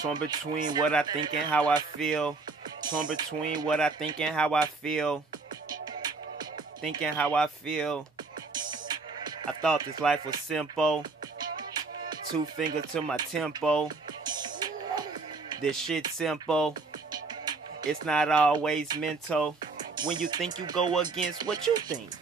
Torn between what I think and how I feel. Torn between what I think and how I feel. Thinking how I feel. I thought this life was simple. Two fingers to my tempo. This shit simple. It's not always mental. When you think you go against what you think.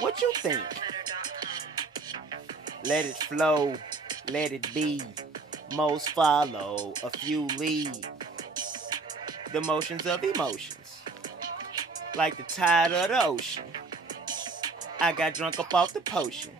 What you think? Let it flow. Let it be. Most follow, a few lead. The motions of emotions, like the tide of the ocean. I got drunk up off the potion.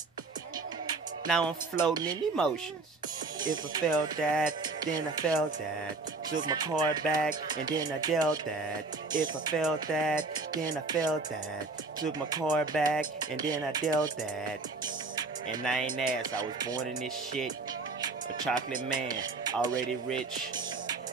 Now I'm floating in emotions. If I felt that, then I felt that. Took my card back, and then I dealt that. If I felt that, then I felt that. Took my card back, and then I dealt that. And I ain't asked, I was born in this shit a chocolate man, already rich,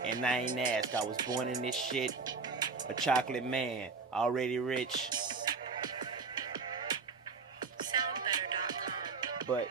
and I ain't asked. I was born in this shit, a chocolate man, already rich. But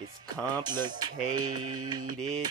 it's complicated.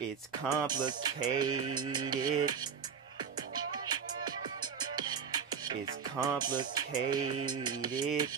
It's complicated. It's complicated.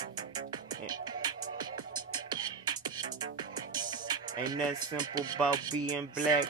Ain't that simple about being black.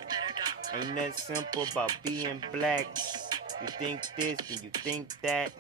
Ain't that simple about being black. You think this, then you think that.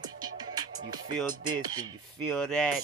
You feel this, then you feel that.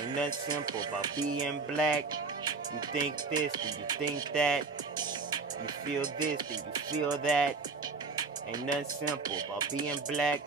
Ain't that simple about being black. You think this, then you think that. You feel this, then you feel that. Ain't nothing simple about being black.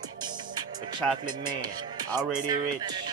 A chocolate man, already rich.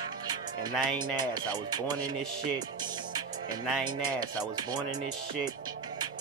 And I ain't ass, I was born in this shit. And I ain't ass. I was born in this shit.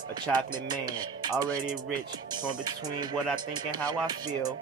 A chocolate man, already rich. Torn between what I think and how I feel.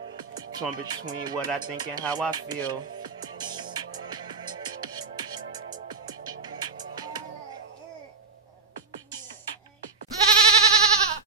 Torn between what I think and how I feel.